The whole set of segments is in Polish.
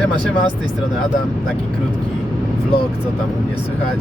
Siema, siema, z tej strony Adam, taki krótki vlog, co tam u mnie słychać.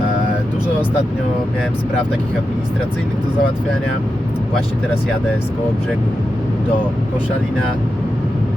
E, Dużo ostatnio miałem spraw takich administracyjnych do załatwiania. Właśnie teraz jadę z koło brzegu do Koszalina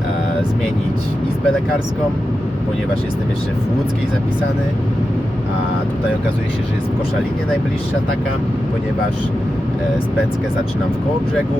e, zmienić izbę lekarską, ponieważ jestem jeszcze w Łódzkiej zapisany. A tutaj okazuje się, że jest w Koszalinie najbliższa taka, ponieważ e, spędzkę zaczynam w koło brzegu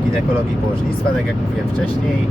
z ginekologii położnictwa, tak jak mówiłem wcześniej.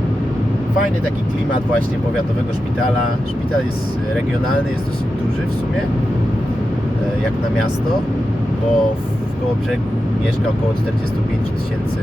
Fajny taki klimat właśnie powiatowego szpitala. Szpital jest regionalny, jest dosyć duży w sumie, e, jak na miasto, bo w koło brzegu mieszka około 45 tysięcy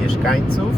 mieszkańców.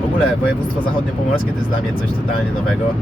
W ogóle województwo zachodniopomorskie to jest dla mnie coś totalnie nowego. E,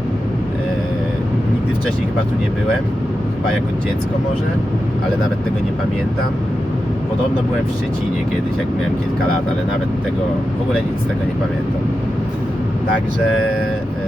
Nigdy wcześniej chyba tu nie byłem, chyba jako dziecko może, ale nawet tego nie pamiętam. Podobno byłem w Szczecinie kiedyś, jak miałem kilka lat, ale nawet tego, w ogóle nic z tego nie pamiętam. Także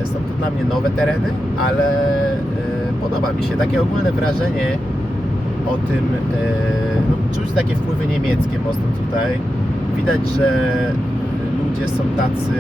e, są to dla mnie nowe tereny, ale e, podoba mi się. Takie ogólne wrażenie o tym, e, no, czuć takie wpływy niemieckie mocno tutaj. Widać, że ludzie są tacy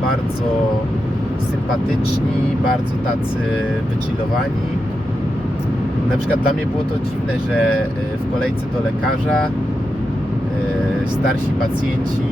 bardzo sympatyczni, bardzo tacy wychillowani na przykład dla mnie było to dziwne, że e, w kolejce do lekarza e, starsi pacjenci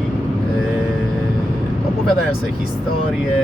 e, opowiadają sobie historie,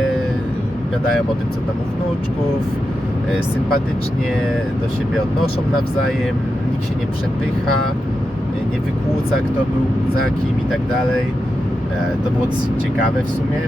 gadają o tym, co tam u wnuczków, sympatycznie do siebie odnoszą nawzajem, nikt się nie przepycha, nie wykłóca, kto był za kim i tak dalej. To było ciekawe w sumie.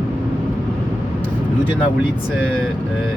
Ludzie na ulicy,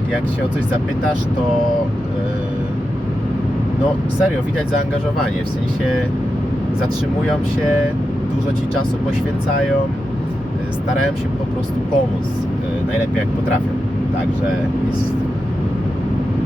jak się o coś zapytasz, to no serio, widać zaangażowanie, w sensie zatrzymują się, dużo Ci czasu poświęcają, y, starają się po prostu pomóc y, najlepiej jak potrafią. Także jest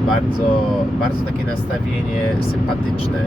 bardzo, bardzo takie nastawienie sympatyczne.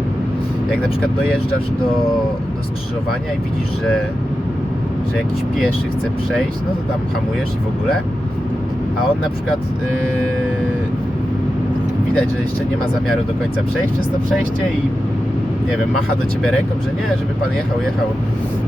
Jak na przykład dojeżdżasz do, do skrzyżowania i widzisz, że, że jakiś pieszy chce przejść, no to tam hamujesz i w ogóle, a on na przykład yy, widać, że jeszcze nie ma zamiaru do końca przejść przez to przejście i nie wiem, macha do ciebie ręką, że nie, żeby pan jechał, jechał.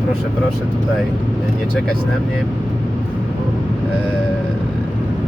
Proszę, proszę tutaj nie czekać na mnie. Eee,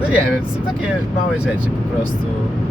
no nie wiem, są takie małe rzeczy po prostu,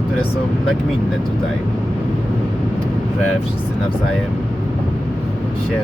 które są nagminne tutaj, że wszyscy nawzajem się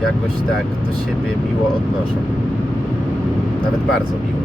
jakoś tak do siebie miło odnoszą. Nawet bardzo miło.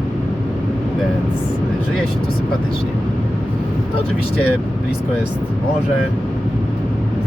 Więc żyje się tu sympatycznie. To oczywiście blisko jest morze,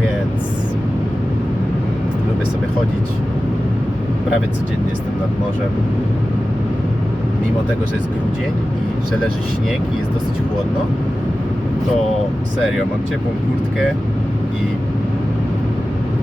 więc lubię sobie chodzić. Prawie codziennie jestem nad morzem. Mimo tego, że jest grudzień i że leży śnieg i jest dosyć chłodno, to serio, mam ciepłą kurtkę i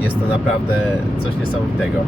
jest to naprawdę coś niesamowitego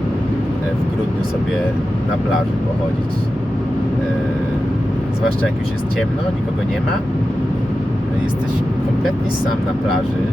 w grudniu sobie na plaży pochodzić. Zwłaszcza jak już jest ciemno, nikogo nie ma jesteś kompletnie sam na plaży.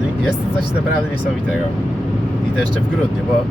No jest to coś naprawdę niesamowitego. I to jeszcze w grudniu, bo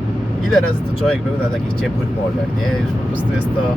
ile razy to człowiek był na takich ciepłych morzach, nie? Już po prostu jest to yy,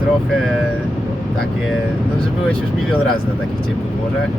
trochę takie, no że byłeś już milion razy na takich ciepłych morzach,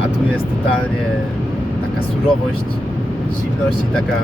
a tu jest totalnie taka surowość, zimność i taka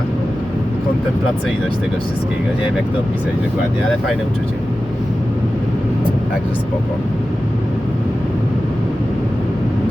kontemplacyjność tego wszystkiego. Nie wiem jak to opisać dokładnie, ale fajne uczucie. Także spoko.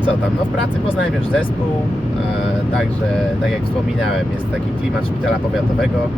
Co tam? No w pracy poznałem już zespół, e, także tak jak wspominałem, jest taki klimat szpitala powiatowego.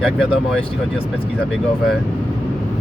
Jak wiadomo, jeśli chodzi o specki zabiegowe,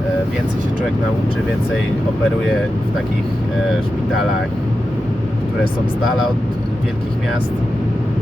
e, więcej się człowiek nauczy, więcej operuje w takich e, szpitalach, które są z dala od wielkich miast,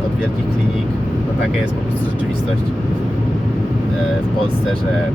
od wielkich klinik. No taka jest po prostu rzeczywistość w Polsce, że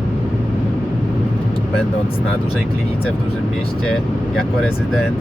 będąc na dużej klinice w dużym mieście jako rezydent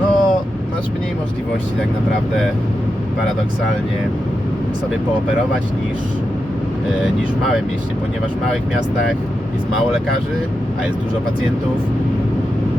no masz mniej możliwości tak naprawdę paradoksalnie sobie pooperować niż, e, niż w małym mieście, ponieważ w małych miastach jest mało lekarzy, a jest dużo pacjentów,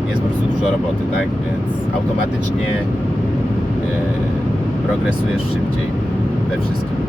jest po prostu dużo roboty, tak? Więc automatycznie e, progresujesz szybciej we wszystkim.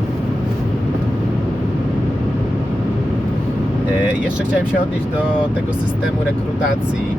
Jeszcze chciałem się odnieść do tego systemu rekrutacji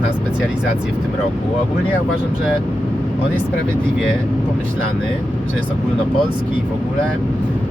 na specjalizację w tym roku. Ogólnie ja uważam, że On jest sprawiedliwie pomyślany, że jest ogólnopolski i w ogóle.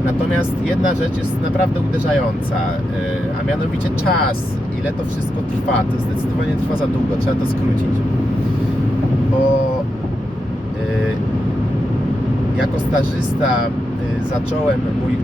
Natomiast jedna rzecz jest naprawdę uderzająca, yy, a mianowicie czas, ile to wszystko trwa. To zdecydowanie trwa za długo, trzeba to skrócić. Bo yy, jako stażysta zacząłem mój,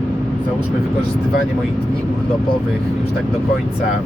załóżmy, wykorzystywanie moich dni urlopowych już tak do końca.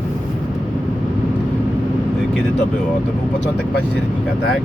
Yy, Kiedy to było? To był początek października, tak?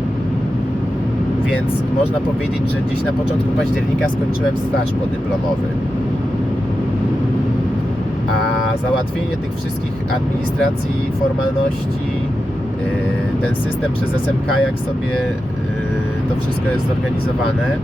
Więc można powiedzieć, że gdzieś na początku października skończyłem staż podyplomowy. A załatwienie tych wszystkich administracji, formalności, yy, ten system przez SMK, jak sobie yy, to wszystko jest zorganizowane,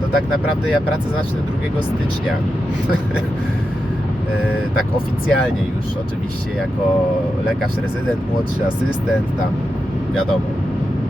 to tak naprawdę ja pracę zacznę 2 stycznia. Yy, tak oficjalnie już oczywiście jako lekarz rezydent, młodszy asystent, tam wiadomo,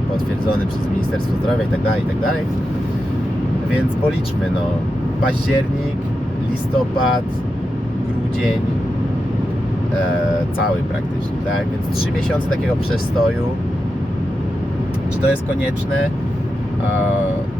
potwierdzony przez Ministerstwo Zdrowia i tak dalej, i tak dalej. Więc policzmy, no, październik, listopad, grudzień, e, cały praktycznie, tak? Więc trzy miesiące takiego przestoju. Czy to jest konieczne? E,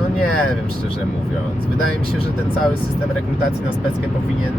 no nie wiem, szczerze mówiąc. Wydaje mi się, że ten cały system rekrutacji na speckę powinien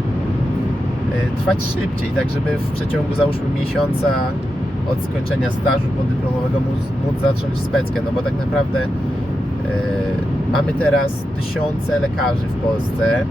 e, trwać szybciej, tak żeby w przeciągu załóżmy miesiąca od skończenia stażu podyplomowego móc, móc zacząć speckę, no bo tak naprawdę e, mamy teraz tysiące lekarzy w Polsce,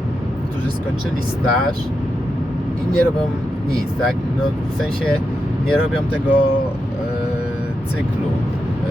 którzy skończyli staż i nie robią nic, tak? No, w sensie nie robią tego e, cyklu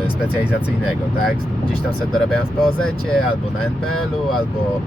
specjalizacyjnego, tak? Gdzieś tam sobie dorabiają w POZ, albo na NPL-u, albo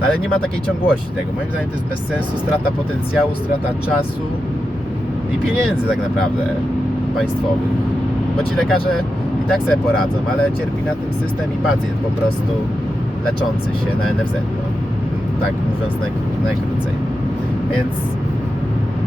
ale nie ma takiej ciągłości tego. Moim zdaniem to jest bez sensu, strata potencjału, strata czasu i pieniędzy tak naprawdę państwowych. Bo ci lekarze i tak sobie poradzą, ale cierpi na tym system i pacjent po prostu leczący się na NFZ. No. Tak mówiąc naj- najkrócej. Więc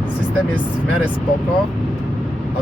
system jest w miarę spoko.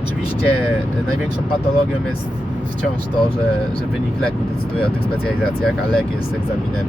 Oczywiście największą patologią jest wciąż to, że, że wynik leku decyduje o tych specjalizacjach, a lek jest egzaminem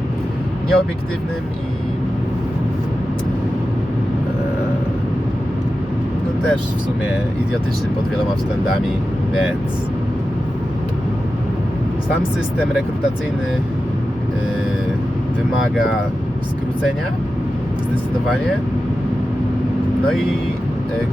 nieobiektywnym i e, no też w sumie idiotycznym pod wieloma względami, więc sam system rekrutacyjny yy, wymaga skrócenia zdecydowanie. No i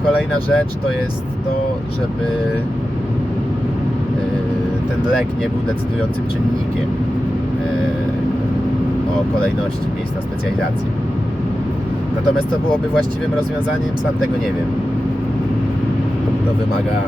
kolejna rzecz to jest to, żeby yy, ten lek nie był decydującym czynnikiem yy, o kolejności miejsc na specjalizację. Natomiast to byłoby właściwym rozwiązaniem, sam tego nie wiem. To wymaga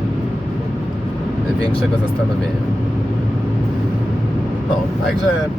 większego zastanowienia. No, także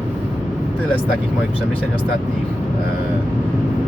tyle z takich moich przemyśleń ostatnich. E,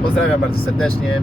Pozdrawiam bardzo serdecznie.